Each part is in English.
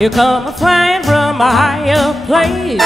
You come flying from a higher place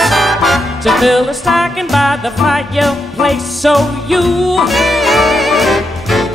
to fill the stocking by the fireplace. So you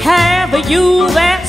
have a you that's.